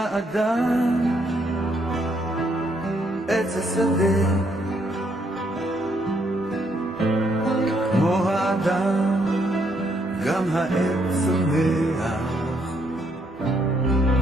האדם עץ השדה. כמו האדם גם העץ צומח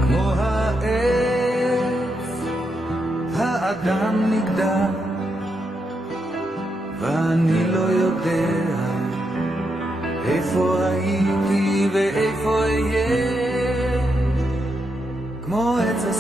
כמו העץ האדם נגדע ואני לא יודע איפה הייתי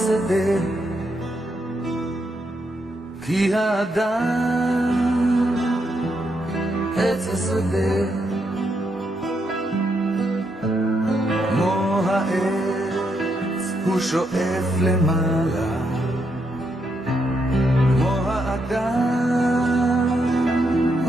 השדה כי האדם עץ השדה כמו העץ הוא שואף למעלה כמו האדם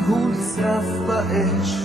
הוא נשרף באש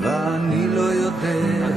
ואני לא יודע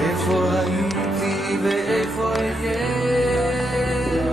איפה הייתי ואיפה אהיה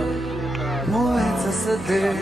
כמו עץ השדה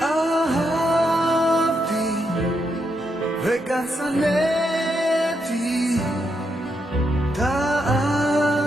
אהבתי וגם שנאתי טעמתי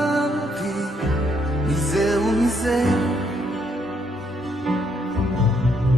מזה ומזה.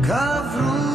קברו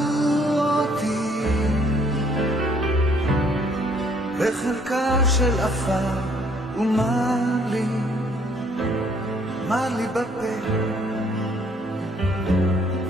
בחלקה של עפר ומה לי, מה לי בפה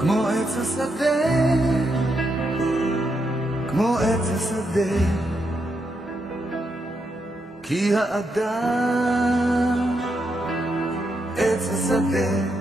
כמו עץ השדה, כמו עץ השדה. כי האדם עץ השדה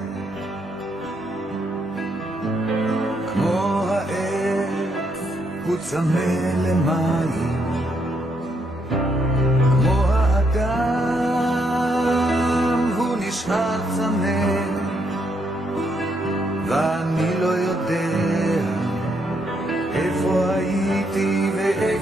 הוא צמא למים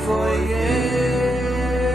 ואיפה אהיה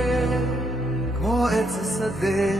כמו עץ השדה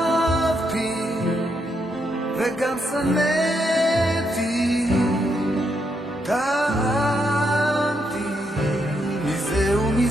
אהבתי וגם שנאתי,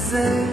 ומזה,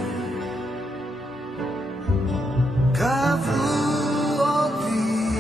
קברו אותי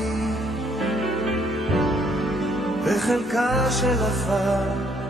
בחלקה של עפר,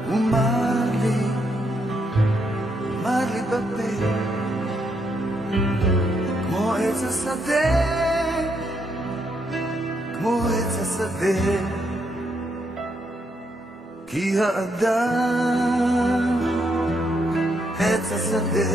ומר לי, מר לי בפה. כמו עץ השדה, כמו עץ השדה, כי האדם עץ השדה.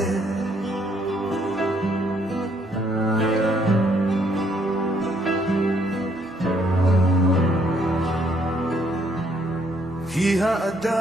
כי האדם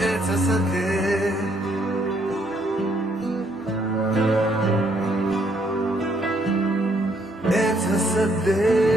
עץ השדה. עץ השדה